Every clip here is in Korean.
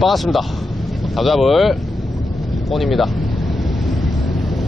반갑습니다. 다잡을 온입니다.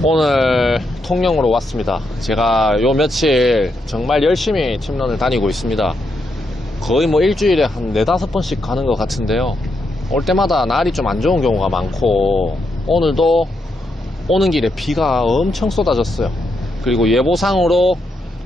오늘 통영으로 왔습니다. 제가 요 며칠 정말 열심히 팀런을 다니고 있습니다. 거의 뭐 일주일에 한 네다섯 번씩 가는 것 같은데요. 올 때마다 날이 좀 안 좋은 경우가 많고, 오늘도 오는 길에 비가 엄청 쏟아졌어요. 그리고 예보상으로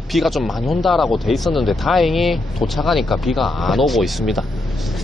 비가 좀 많이 온다라고 돼 있었는데 다행히 도착하니까 비가 안 오고 있습니다.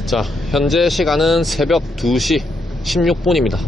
자, 현재 시간은 새벽 2시 16분입니다.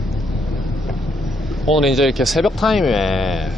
오늘 이제 이렇게 새벽 타임에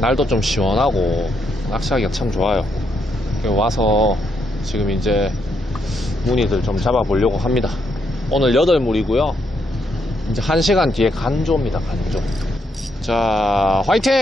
날도 좀 시원하고 낚시하기가 참 좋아요. 와서 지금 이제 무늬들 좀 잡아보려고 합니다. 오늘 8물이고요. 이제 1시간 뒤에 간조입니다, 간조. 자, 화이팅!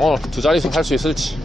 오늘 두 자릿수 할 수 있을지.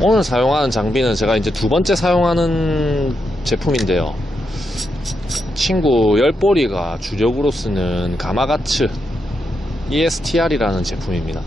오늘 사용하는 장비는 제가 이제 두 번째 사용하는 제품인데요. 친구 열보리가 주력으로 쓰는 가마가츠 ESTR이라는 제품입니다.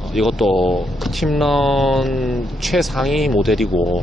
어, 이것도 팀런 최상위 모델이고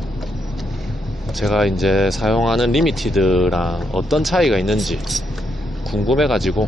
제가 이제 사용하는 리미티드랑 어떤 차이가 있는지 궁금해 가지고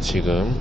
지금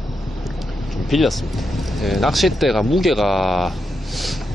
좀 빌렸습니다. 예, 낚싯대가 무게가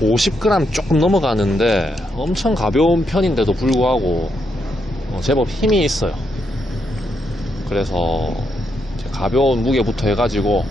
50g 조금 넘어가는데 엄청 가벼운 편인데도 불구하고 어, 제법 힘이 있어요. 그래서 가벼운 무게부터 해가지고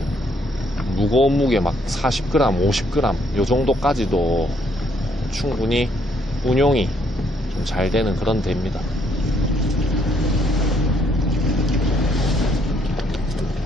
무거운 무게 막 40g, 50g 요 정도까지도 충분히 운용이 좀 잘 되는 그런 대입니다.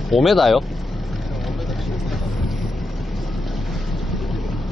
5m요?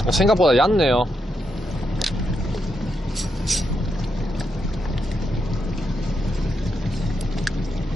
어, 생각보다 얕네요.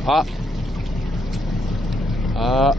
아. 아.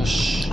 아씨.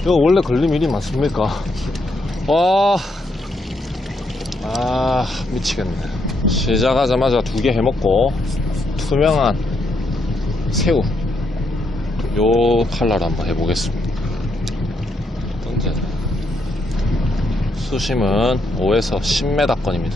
이거 원래 걸림 일이 많습니까? 와. 아, 미치겠네. 시작하자마자 두 개 해먹고, 투명한 새우. 요 칼라로 한번 해보겠습니다. 던져. 수심은 5에서 10m권입니다.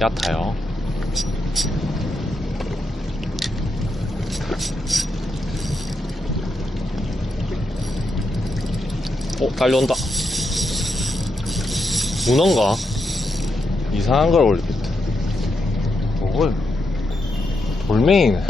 얕아요. 어, 달려온다. 문어인가? 이상한 걸 올리겠다. 뭘? 돌멩이네.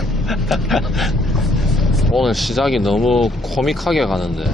오늘 시작이 너무 코믹하게 가는데.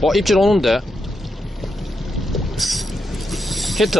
어, 입질 오는데? 히트.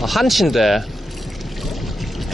아, 한치인데.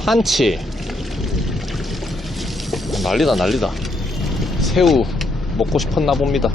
한치. 어, 난리다, 난리다. 새우 먹고 싶었나 봅니다.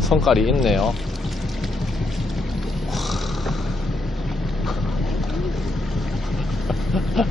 성깔이 있네요.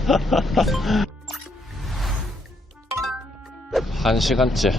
한 시간째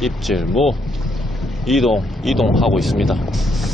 입질 무 이동 이동하고 있습니다.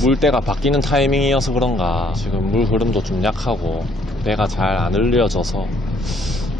물때가 바뀌는 타이밍이어서 그런가. 지금 물 흐름도 좀 약하고 배가 잘 안 흘려져서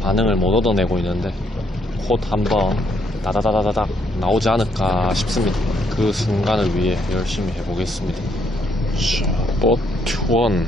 반응을 못 얻어내고 있는데 곧 한번 다다다다닥 나오지 않을까 싶습니다. 그 순간을 위해 열심히 해보겠습니다. 자, 버트원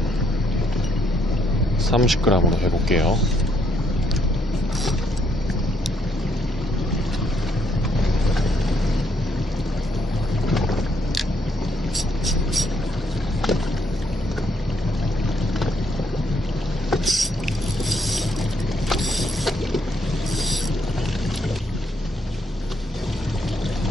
30g으로 해볼게요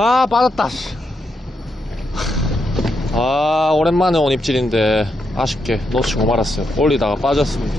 아 빠졌다 씨. 아 오랜만에 온 입질인데 아쉽게 놓치고 말았어요. 올리다가 빠졌습니다.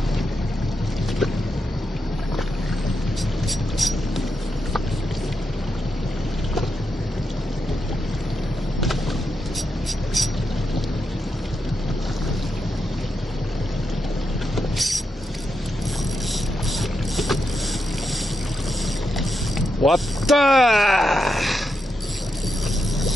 왔다!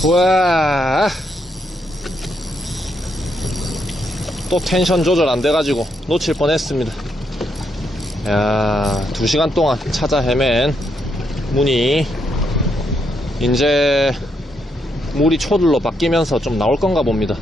와. 또 텐션 조절 안 돼가지고 놓칠 뻔했습니다. 야, 두 시간 동안 찾아 헤맨 무늬 이제 물이 초들로 바뀌면서 좀 나올 건가 봅니다.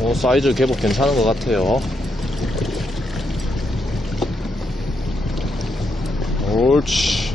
오, 사이즈 계속 괜찮은 것 같아요. 옳지.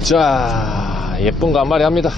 자, 예쁜 거 한 마리 합니다.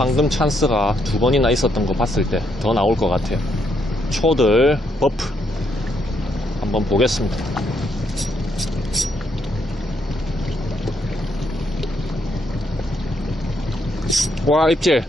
황금 찬스가 두 번이나 있었던 거 봤을 때 더 나올 것 같아요. 초들 버프 한번 보겠습니다. 와 입질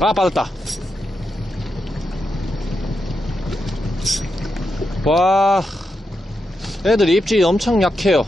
아 빠졌다 와 애들이 입질이 엄청 약해요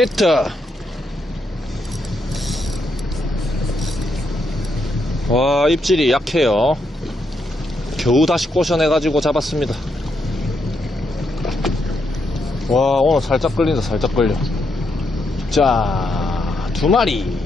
히트. 와 입질이 약해요. 겨우 다시 꼬셔내 가지고 잡았습니다. 와 오늘 살짝 끌린다 살짝 끌려. 자 두 마리.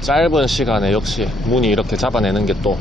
짧은 시간에 역시 문이 이렇게 잡아내는 게 또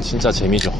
진짜 재미죠.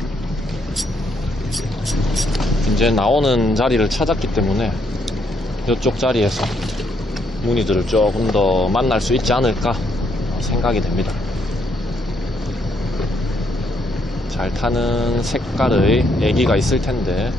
이제 나오는 자리를 찾았기 때문에 이쪽 자리에서 무늬들을 조금 더 만날 수 있지 않을까 생각이 됩니다. 잘 타는 색깔의 애기가 있을 텐데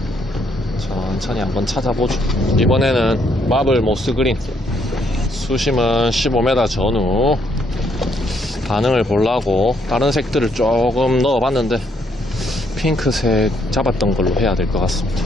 천천히 한번 찾아보죠. 이번에는 마블 모스 그린 수심은 15m 전후 반응을 보려고 다른 색들을 조금 넣어봤는데 핑크색 잡았던 걸로 해야 될 것 같습니다.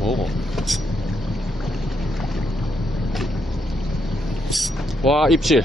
오. 와, 입질.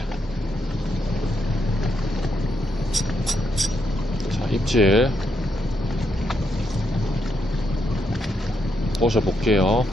자, 입질. 꼬셔볼게요.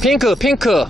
핑크, 핑크.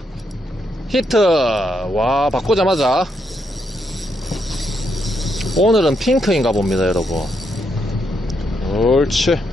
히트. 와, 바꾸자마자. 오늘은 핑크인가 봅니다, 여러분. 옳지.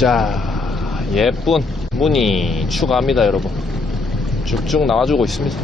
자, 예쁜 무늬 추가합니다, 여러분. 쭉쭉 나와주고 있습니다.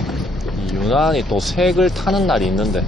유난히 또 색을 타는 날이 있는데,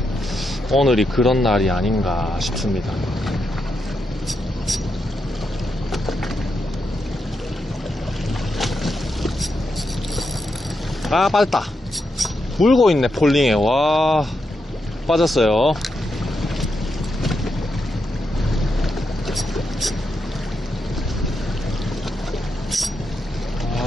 오늘이 그런 날이 아닌가 싶습니다. 아, 빠졌다. 물고 있네, 폴링에. 와. 빠졌어요.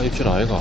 아, 입질 아이가.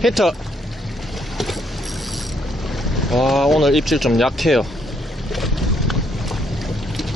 히트! 와, 오늘 입질 좀 약해요.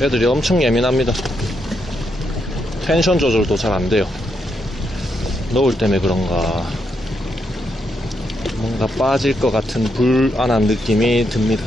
애들이 엄청 예민합니다. 텐션 조절도 잘 안 돼요. 노을 때문에 그런가. 뭔가 빠질 것 같은 불안한 느낌이 듭니다.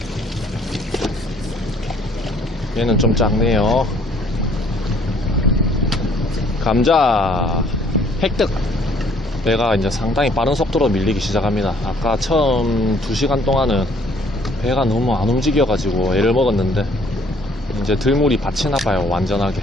얘는 좀 작네요. 감자 획득. 배가 이제 상당히 빠른 속도로 밀리기 시작합니다. 아까 처음 2시간 동안은 배가 너무 안 움직여가지고 애를 먹었는데 이제 들물이 받치나 봐요 완전하게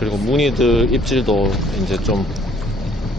그리고 무늬들 입질도 이제 좀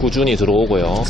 꾸준히 들어오고요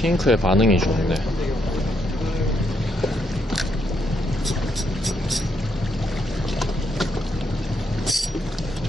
핑크의 반응이 좋네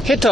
히트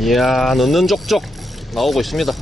이야 넣는 족족 나오고 있습니다.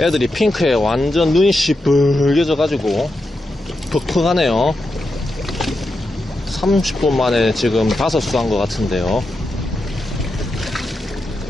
애들이 핑크에 완전 눈이 시뻘개져 가지고 푹푹하네요. 30분 만에 지금 다섯 수한 것 같은데요.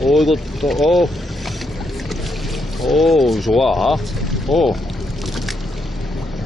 오 이거 또오 오 좋아 오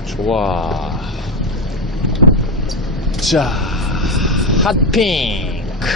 좋아 자, 핫핑크.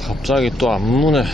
갑자기 또 안 무네.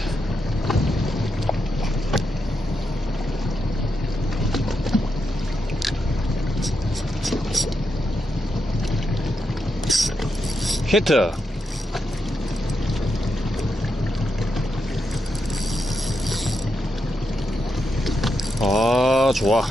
히트. 아, 좋아.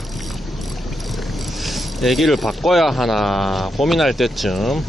얘기를 바꿔야 하나 고민할 때쯤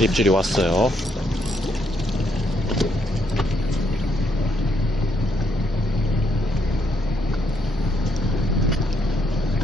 입질이 왔어요.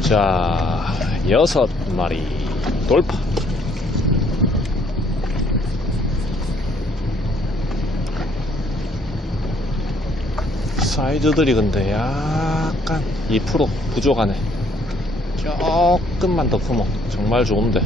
자, 여섯 마리 돌파. 사이즈들이 근데 약간 2% 부족하네. 조금만 더 크면 정말 좋은데.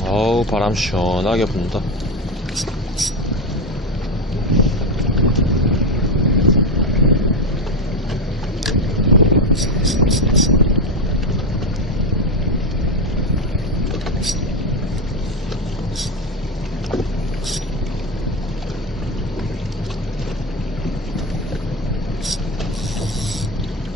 어우, 바람 시원하게 분다.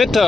히트!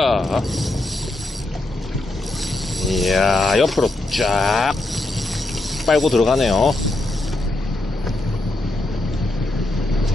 이야, 옆으로 쫙 빨고 들어가네요.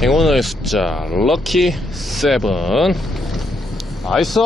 행운의 숫자, 럭키 세븐. 나이스!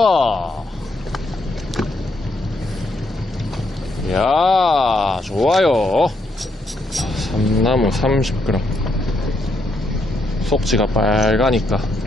이야, 좋아요. 삼나무 30g. 속지가 빨가니까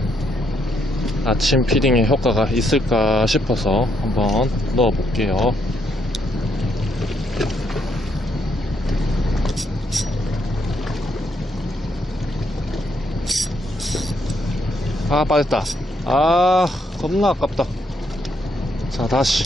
아침 피딩에 효과가 있을까 싶어서 한번 넣어 볼게요. 아, 빠졌다. 아, 겁나 아깝다. 자, 다시.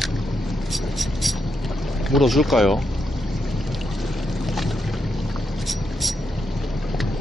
물어줄까요?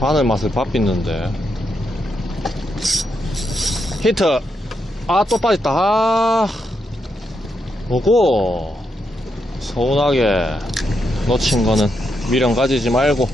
바늘 맛을 밥빛는데. 히트. 아, 또 빠졌다. 아. 뭐고? 서운하게 놓친 거는 미련 가지지 말고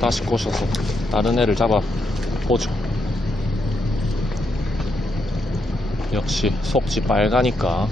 다시 꼬셔서 다른 애를 잡아 보죠. 역시 속지 빨가니까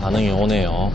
반응이 오네요.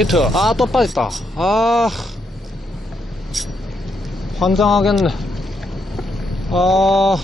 히트. 아, 또 빠졌다. 아. 환장하겠네. 아.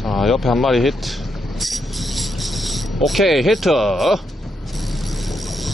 자, 옆에 한 마리 히트. 오케이, 히트.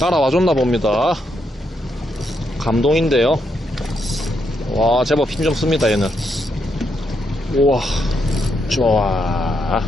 따라와 줬나 봅니다. 감동인데요. 와, 제법 힘 좀 씁니다, 얘는. 우와, 좋아.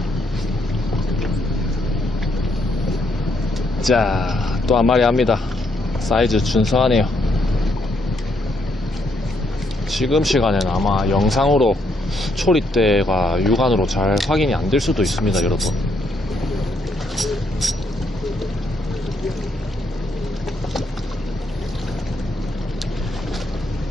자, 또 한 마리 합니다. 사이즈 준수하네요. 지금 시간에는 아마 영상으로 초리대가 육안으로 잘 확인이 안 될 수도 있습니다, 여러분.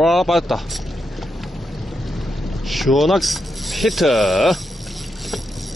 와 빠졌다. 시원하게 히트.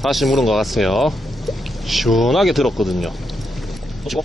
다시 물은 것 같아요. 시원하게 들었거든요. 어.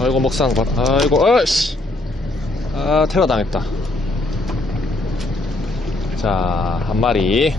아이고 먹상 봐 아이고 어이씨. 아 테러 당했다. 자 한 마리.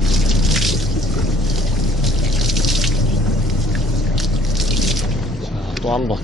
또한 번.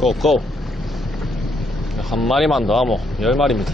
고고 한 마리만 더 하면 10마리입니다.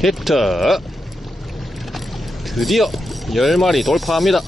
히트. 드디어 10마리 돌파합니다.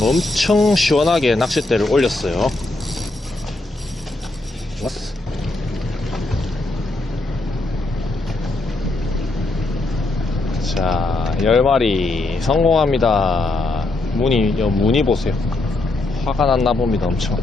엄청 시원하게 낚싯대를 올렸어요. 자 10마리 성공합니다 문이 요 문이 보세요 화가 났나 봅니다 엄청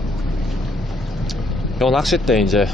요 낚싯대 이제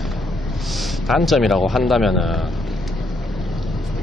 단점이라고 한다면은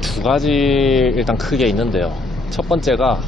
두 가지 일단 크게 있는데요. 첫 번째가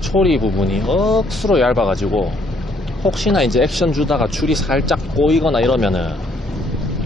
초리 부분이 억수로 얇아가지고 혹시나 이제 액션 주다가 줄이 살짝 꼬이거나 이러면은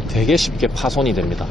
되게 쉽게 파손이 됩니다.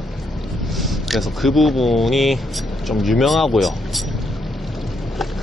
그래서 그 부분이 좀 유명하고요.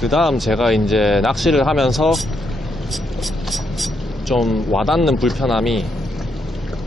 그 다음 제가 이제 낚시를 하면서 좀 와닿는 불편함이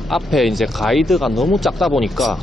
앞에 이제 가이드가 너무 작다 보니까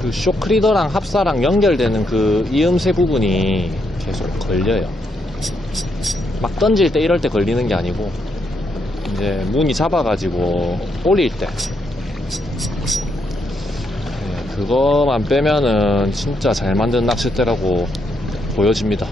그 쇼크리더랑 합사랑 연결되는 그 이음새 부분이 계속 걸려요. 막 던질 때 이럴 때 걸리는 게 아니고 이제 문이 잡아가지고 올릴 때 네, 그거만 빼면은 진짜 잘 만든 낚싯대라고 보여집니다.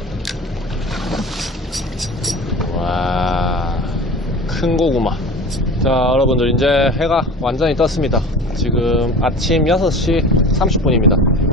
와, 큰 고구마. 자, 여러분들 이제 해가 완전히 떴습니다. 지금 아침 6시 30분입니다.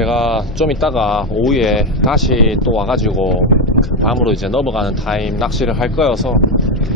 제가 좀 이따가 오후에 다시 또 와가지고 그 밤으로 이제 넘어가는 타임 낚시를 할 거여서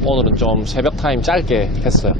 오늘은 좀 새벽 타임 짧게 했어요.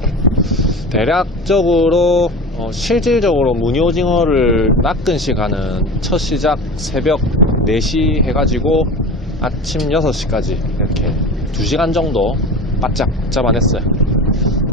대략적으로 어, 실질적으로 무늬오징어를 낚은 시간은 첫 시작 새벽 4시 해가지고 아침 6시까지 이렇게 2시간 정도 바짝 잡아냈어요.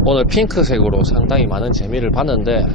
오늘 핑크색으로 상당히 많은 재미를 봤는데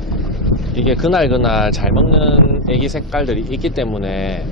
이게 그날그날 잘 먹는 애기 색깔들이 있기 때문에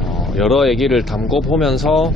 어, 여러 애기를 담고 보면서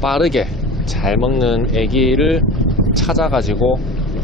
빠르게 잘 먹는 애기를 찾아가지고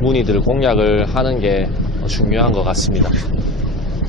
무늬들 공략을 하는 게 중요한 것 같습니다.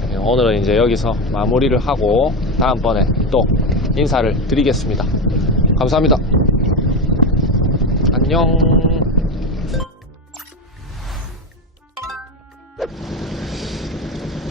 네, 오늘은 이제 여기서 마무리를 하고 다음번에 또 인사를 드리겠습니다. 감사합니다. 안녕.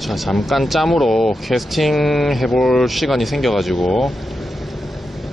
자, 잠깐 짬으로 캐스팅 해볼 시간이 생겨가지고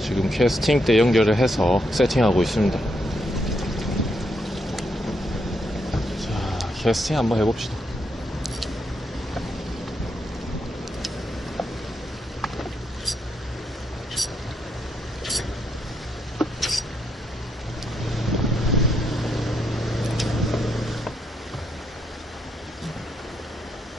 지금 캐스팅 때 연결을 해서 세팅하고 있습니다. 자, 캐스팅 한번 해봅시다.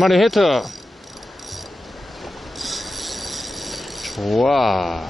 마리 히트. 좋아.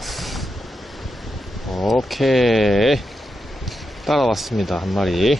오케이. 따라왔습니다, 한 마리.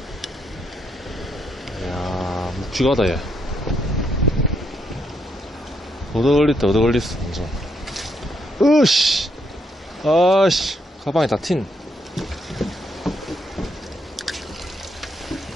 이야, 묵직하다, 얘. 얻어 걸렸다, 얻어 걸렸어, 완전. 으씨! 아씨, 가방에 다 튄.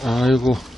아이고.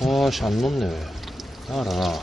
아씨 안왜 나가라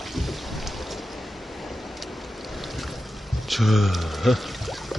저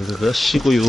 이거 쉬고요